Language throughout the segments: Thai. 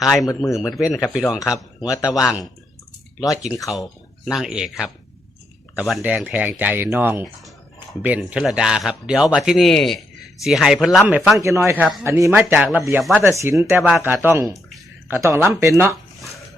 ทายมืดมือมืดเว้นครับพี่น้องครับ หัวตะว่างรอกินเขานั่งเอกครับ ตะวันแดงแทงใจน้องเบนชลดาครับ เดี๋ยวบัดที่นี่สีไห้เพิ่นล้ำให้ฟังจักหน้อยครับ อันนี้มาจากระเบียบวัฒนศิลป์แต่ว่าก็ต้องก็ต้องล้ำเป็นเนาะ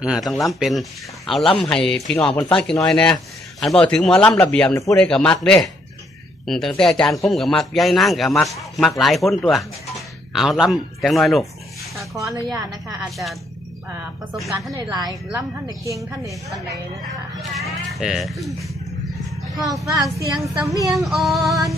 อ่าต้องล้ำเป็นเอาล้ำให้พี่น้องเพิ่นฟังจักหน้อยนะอันบอกถึงหมอล้ำระเบียบเนี่ยผู้ใดก็มักเด้ตั้งแต่อาจารย์คมก็มักยายนางก็มักมักหลายคนตัว เอาล้ำจังน้อยลูก ขออนุญาตนะคะ อาจจะอ่าประสบการณ์ท่านใดหลายล่ำท่านใดเก่งท่านใดปันใดนะคะเออขอฝากเสียงสำเนียงอ่อน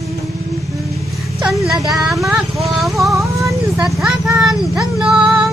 จนละดามาขอวอนศรัทธาท่านทั้งน้อง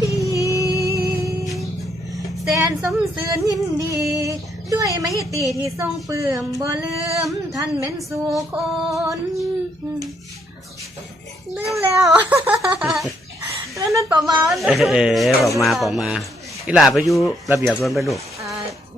พี่แสนสมเสือนยินดี ด้วยไม่ตีที่ทรงเปื่อมบ่ลืมท่านเป็นสู่คนลืมแล้ว แล้วนั่นประมาณเออเออบอกมาบอกมาอีหลาไปอยู่ระเบียบรวนไปลูกอ่า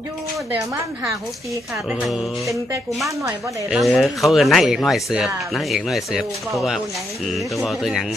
อยู่เดี๋ยวม่านหาหกปีค่ะแต่หันเออเป็นแต่กูม่านหน่อยบ่ได้เออเขาเอินนางเอกน้อยเสือบจ้นางเอกน้อยเสือบเพราะว่าอืมตัวบาตัวหยัง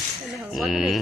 อืม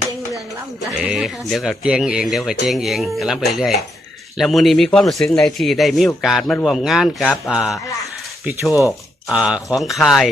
เอ้เอเดี๋ยวกับเจียงเองเดี๋ยวกับเจียงเองล้ำไปเรื่อยแล้วมือนี้มีความรู้สึกใดที่ได้มีโอกาสมาร่วมงานกับอ่าพี่โชค อ่าของค่าย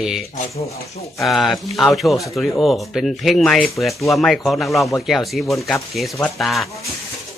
อ่าเอาโชคสตูดิโอ เป็นเพลงใหม่เปิดตัวใหม่ของนักร้องบัวแก้วสีบนกับเกศวัตตา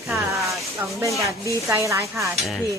ค่ะต้องเป็นการดีใจร้ายค่ะเออที่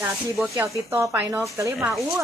จากที่บัวแก้วติดต่อไปเนาะก็เลยมาอู้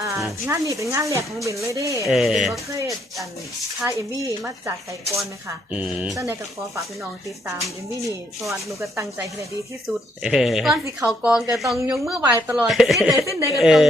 อ่างานนี้เป็นงานแรกของเบนเลยเด้เออ เบนก็เคยอันค่ายเอ็มวีมาจากไสกลนะคะอืมตั้งแต่ก็ขอฝากพี่น้องติดตามเอ็มวีนี่เพราะว่าหนูก็ตั้งใจให้ได้ดีที่สุด เออ ก่อนสิเขากองก็ต้องยกมือไหว้ตลอดสิ้นใดสิ้นใดก็เอต้อง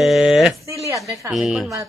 อ ซีเรียสเลยค่ะอืมเป็นคนมา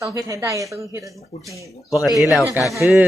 ต้องเฮ็ดให้ได้ต้องเฮ็ดให้ปกติแล้วก็คือ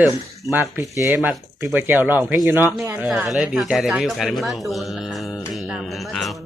มักพี่เจมักพี่บัวแก้วร้องเพลงอยู่เนาะแม่นเออจ้ะก็เลยดีใจได้มีโอกาสได้มามาดูโดเอนนะคะอติดตามกันมาเอา โดน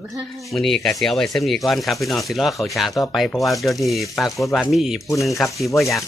มื้อนี้ก็สิเอาไว้เส้นนี้ก่อนครับพี่น้องสิรอเขาฉากต่อไปเพราะว่าเดี๋ยวนี้ปรากฏว่ามีอีกผู้หนึงครับที่บ่อยาก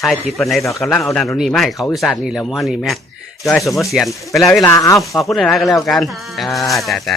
ทายจิตปานใดดอกกำลังเอานั่นเอานี่มาให้เขาอีสานนี่แหล้วมอนี่แม่จอยสมบเสียนไปแล้วเวลาเอาขอบคุณหลายๆก็แล้วกันจ้าจ้าจ้า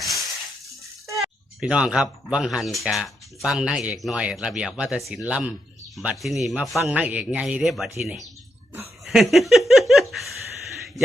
พี่น้องครับวังหันกะ ฟังนางเอกน้อย ระเบียบวัฒนศิลป์ล่ำบัดที่นี่มาฟังนางเอกไงเด้บัดที่นี่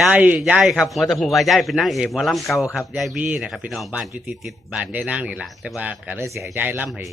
ยายยายครับหัวตะหูว่ายายเป็นนางเอกหมอลำเก่าครับยายบี้นะครับพี่น้องบ้านอยู่ติดติดบ้านได้นางนี่แหละแต่ว่าก็เลยเสียยายล่ำให้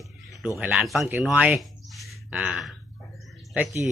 ลูกให้หลานฟังจังน้อย อ่าแต่กี่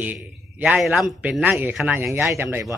ยายล่ำเป็นนางเอกคณะอย่างยายจำได้บ่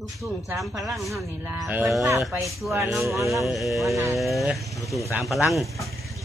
ลูกทุ่งสามพลังเฮานี่ล่ะเออ เพิ่นพาไปทัวร์น้องหมอลำเอหัวหน้าอลูกทุ่งสามพลัง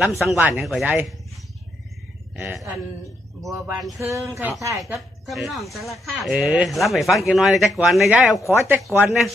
ล่ำสังวานหยังก็ยายเออ อันบัวบานเครื่องคล้ายๆกับทำนองสารคามเออล่ำให้ฟังจังน้อยนะจักก่อนนะยายเอาขอจักก่อนนะ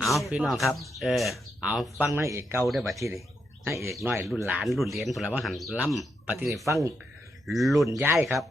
เอาพี่น้องครับ เออ เอาฟังนางเอกเก่าได้บัดที่นี่นางเอกน้อยรุ่นหลานรุ่นเหรียญผลว่าหันล่ำปัดที่นี่ฟังรุ่นยายครับ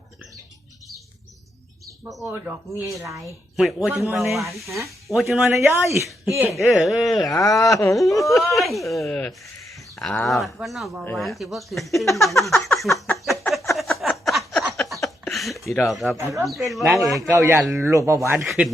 บ่โอ้ดอกมีหลายเฮ้ยโอ้ยจังน้อยเบาเนี่ยหวานฮะ โอ้ยจังน้อยนะยายเอ๊ะเออเออเอาโอ้ย เออเอารอดว่าน้องเบาหวานเออสิบ่ขึ้นตื้มเนาะพี่น้องครับแต่ว่าเป็นเบาหวานนางเอกเก้ายันลูกเบาหวานขึ้น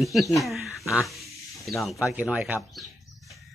อะพี่น้องฟังจังน้อยครับ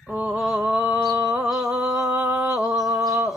โอ้โ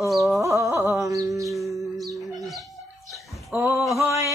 อ้โอ้ย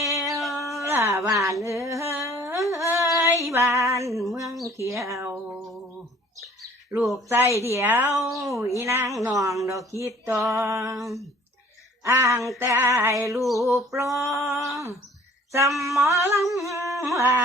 ละบ้านเอ้ยบ้านเมืองเขียว ลูกใจเดียว อีนางนองดอกคิดตองอ่างแต่ลูปลอสมอลำไว้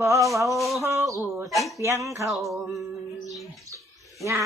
บ่เว้าสิเพียงเขางา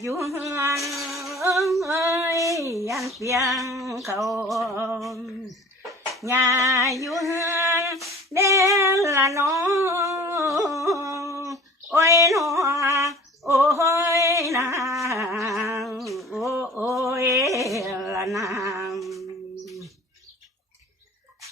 อยู่เฮือนเอ้ยยันเสียงเขางาอยู่เฮือนเดนละน้อง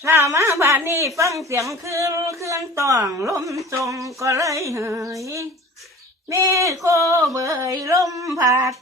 ถ้ามาบ้านนี้ฟังเสียงคืนคืนต้องลมทรงก็เลยเหยมีโคเบยลมพัด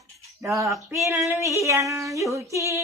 ดอกพินเวียนอยู่ที่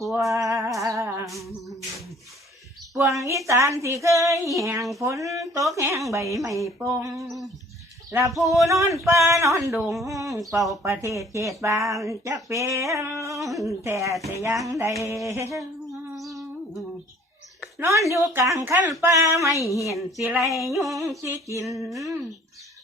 กวางปวงอีสานที่เคยแห้งฝนตกแห้งใบไม่ปงและผู้นอนป่านอนดุง เป่าประเทศเขตบางจะเป็นแต่แต่ยังใด นอนอยู่กลางคันป่าไม่เห็นสิไรยุงสิกิน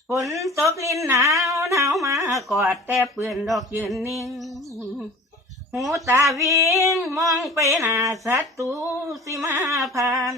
ฝนตกลินหนาวหนาวมากอดแต่เปื่อนดอกยืนนิ่ง หูตาวิ่งมองไปหน้าศัตรูสิมาผ่าน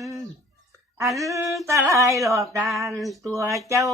อันตรายรอบด้านตัวเจ้า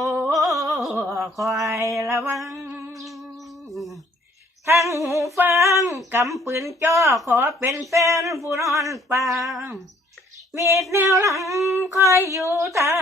คอยระวัง ทั้งหูฟังกำปืนจ่อขอเป็นแฟนผู้นอนป่ามีดแนวหลังคอยอยู่ทา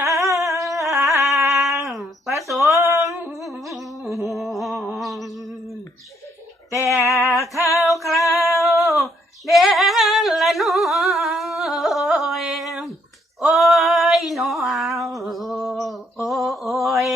งประสงค์แต่ข้าวคราวเดือนละน้อยโอ้ยน้อยโอ้ย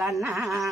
ละนา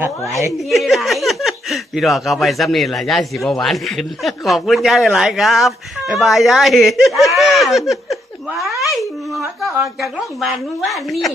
คักหลายโอ้มีไหลาย พี่ดอกเข้าไปซ้ำนี่แหละย่ายสิบหวานขึ้น ขอบคุณยายหลายๆครับบ๊ายบายยาย จ้าว้ายหมอก็ออกจากโรงพยาบาลเมื่อวานนี่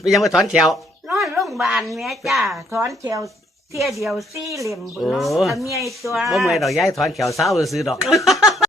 ไปยังไปถอนแถว นอนโรงพยาบาลแม่จ้าถอนเขียวเที่ยเดียวสี่เหลี่ยมบุญเนาะโอ้ ทำเมียตัว บ่เมื่อยดอกยายถอนแถวเศร้าซื้อดอก